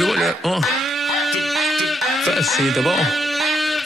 Olha, ó. Assim, tá bom?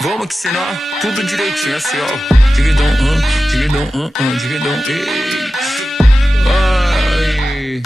Vamos que ensinar tudo direitinho, assim, ó. Digidão, uh, digidão, uh, uh, digidão, ei. Vai.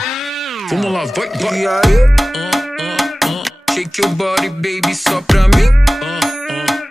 Vamos lá, vai, vai. E aí? Uh, uh, uh. Shake your body, baby, só pra mim. Uh,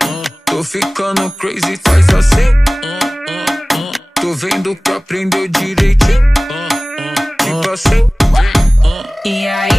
uh, uh. Tô ficando crazy, faz assim. Uh, uh, uh. Tô vendo que aprendeu direitinho. Uh, uh, tipo assim. E aí?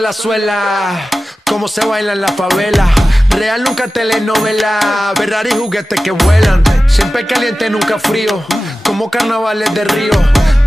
La suela. Cómo se baila en la favela. Real nunca telenovela. Ferrari juguetes que vuelan. Siempre caliente, nunca frío. Como carnavales de río.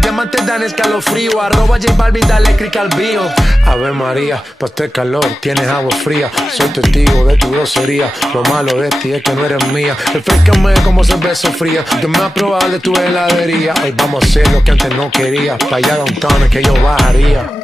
Diamantes dan escalofrío. Arroba J Balvin, dale click al bio. Ave María, pa' este calor tienes agua fría. Soy testigo de tu grosería. Lo malo de ti es que no eres mía. Refrescame como cerveza fría. Yo me ha probado de tu heladería. Hoy vamos a hacer lo que antes no quería. Pa' allá downtown es que yo bajaría.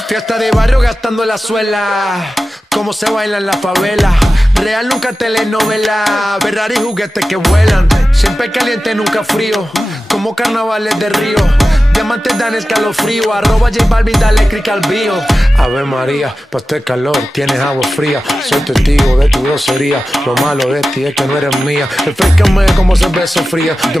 Fiesta de barrio gastando la suela. Cómo se baila en la favela. Real nunca telenovela. Ferrari juguetes que vuelan. Siempre caliente, nunca frío. Como carnavales de río. Diamantes dan escalofrío. Arroba J Balvin, dale click al bio. Ave María, pa' este calor tienes agua fría. Soy testigo de tu grosería. Lo malo de ti es que no eres mía. Refrescame como cerveza fría. Yo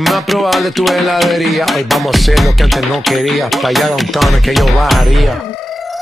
me probado de tu heladería. Hoy vamos a hacer lo que antes no quería. Pa' allá downtown es que yo bajaría.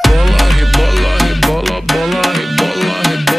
Bola, rebola, rebola, bola, rebola, rebola, bola,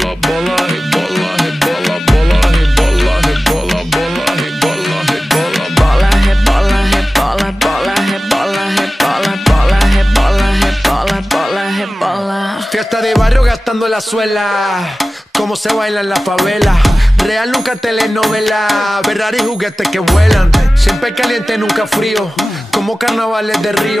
Fiesta de barrio gastando la suela. Cómo se baila en la favela. Real nunca telenovela. Ferrari juguetes que vuelan. Siempre caliente, nunca frío. Como carnavales de río.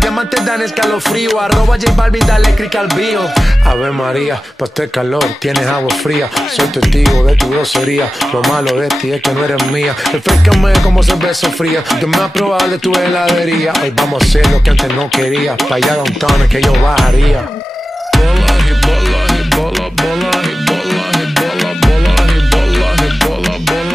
Diamantes dan escalofrío. Arroba J Balvin, dale click al bio. Ave María, pa' este calor tienes agua fría. Soy testigo de tu grosería. Lo malo de ti es que no eres mía. Refrescame como cerveza fría. Yo me ha probado de tu heladería. Hoy vamos a hacer lo que antes no quería. Pa' allá downtown es que yo bajaría.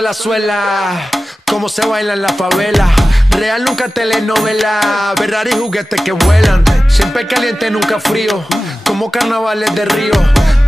La suela. Cómo se baila en la favela. Real nunca telenovela. Ferrari juguetes que vuelan. Siempre caliente, nunca frío. Como carnavales de río.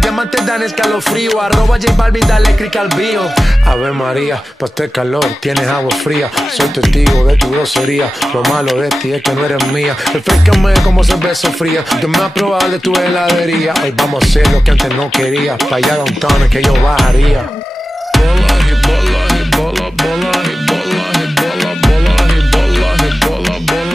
Diamantes dan escalofrío. Arroba J Balvin, dale click al bio. Ave María, pa' este calor tienes agua fría. Soy testigo de tu grosería. Lo malo de ti es que no eres mía. Refrescame como cerveza fría. Yo me probado de tu heladería. Hoy vamos a hacer lo que antes no quería. Pa' allá downtown es que yo bajaría. Bola, rebola, rebola, bola,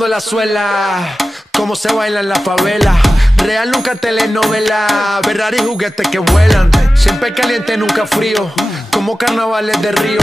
la suela. Como se baila en la favela. Real nunca telenovela. Ferrari juguetes que vuelan. Siempre caliente, nunca frío. Como carnavales de río.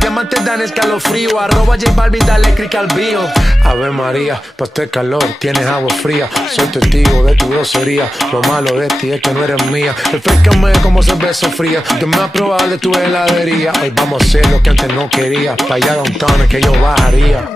Diamantes dan escalofrío. Arroba J Balvin, dale click al bio. Ave María, pa' este calor tienes agua fría. Soy testigo de tu grosería. Lo malo de ti es que no eres mía. Refrescame como cerveza fría. Yo me a probar de tu heladería. Hoy vamos a hacer lo que antes no quería. Pa' allá downtown es que yo bajaría.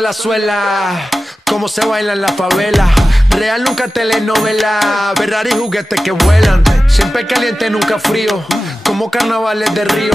La suela. Como se baila en la favela. Real nunca telenovela. Ferrari juguetes que vuelan. Siempre caliente, nunca frío. Como carnavales de río.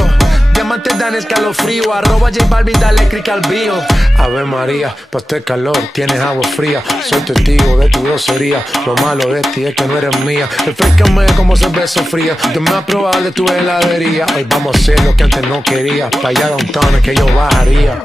Diamantes dan escalofrío. Arroba J Balvin, dale click al bio. Ave María, pa' este calor tienes agua fría. Soy testigo de tu grosería. Lo malo de ti es que no eres mía. Refrescame como cerveza fría. Yo me a probar de tu heladería. Hoy vamos a hacer lo que antes no quería. Pa' allá downtown es que yo bajaría.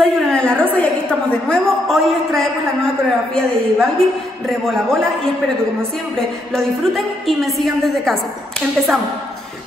Soy Yurana La Rosa y aquí estamos de nuevo. Hoy les traemos la nueva coreografía de J Balvin, Rebola Bola, y espero que como siempre lo disfruten y me sigan desde casa. Empezamos.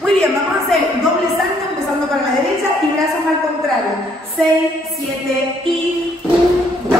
Muy bien, vamos a hacer doble salto para la derecha y brazos al contrario. 6, 7 y 1, 2.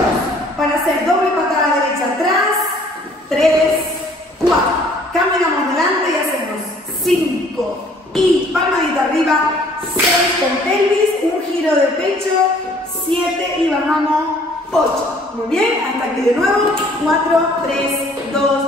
Para hacer doble patada derecha atrás, 3, 4. Caminamos delante y hacemos 5 y palmadita arriba, 6 con pelvis, un giro de pecho, 7 y bajamos 8. Muy bien, hasta aquí de nuevo. 4, 3, 2,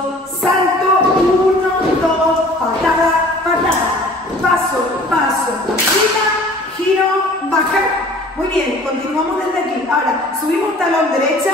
bajar. Muy bien, continuamos desde aquí. Ahora, subimos talón derecha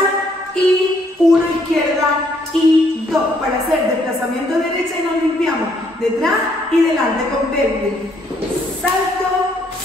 y 1 izquierda y 2 para hacer desplazamiento derecha y nos limpiamos detrás y delante con pelvis. Salto,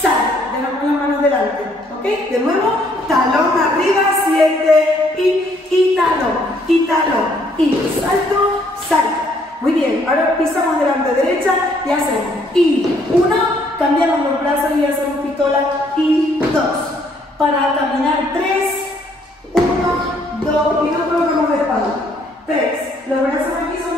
salto. Dejamos las manos delante. ¿Ok? De nuevo, talón arriba, 7 y, y talón, y talón, y salto, salto. Muy bien, ahora pisamos delante derecha y hacemos y uno,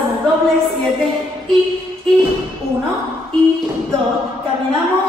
hacemos doble, siete y, y uno y dos. Caminamos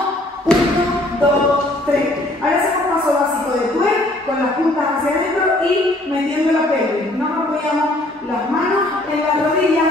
uno, dos, tres. Ahora hacemos paso básico de pie con las puntas hacia adentro y metiendo la pelvis. No nos apoyamos las manos en la rodilla.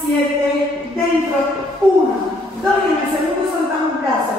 Siete, dentro, uno, dos y en el segundo soltamos brazos.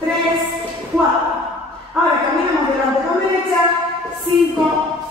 Tres, cuatro. Ahora caminamos delante con derecha. Cinco,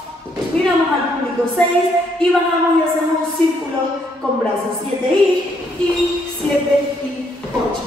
miramos al público. Seis y bajamos y hacemos un círculo con brazos. Siete y, y, siete y, ocho.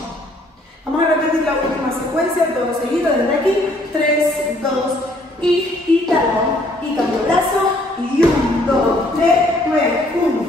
Vamos a repetir la última secuencia, todo seguido desde aquí. 3, 2 y, y talón. Y cambio brazo. Y 1, 2, 3, 9, 1,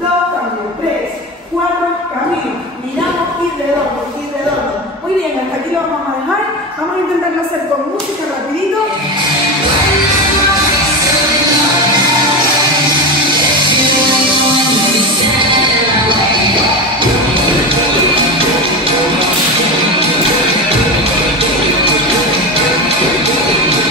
2, cambio, 3, 4, camino. Miramos y redondo, y redondo. Muy bien, hasta aquí lo vamos a dejar. Vamos a intentarlo hacer con música rapidito.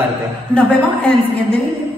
Comparte. nos vemos en el siguiente vídeo.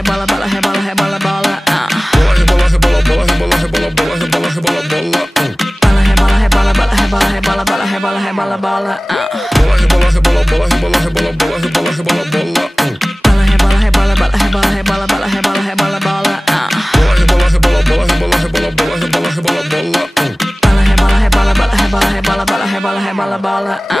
Bola, ah. Yo me quedé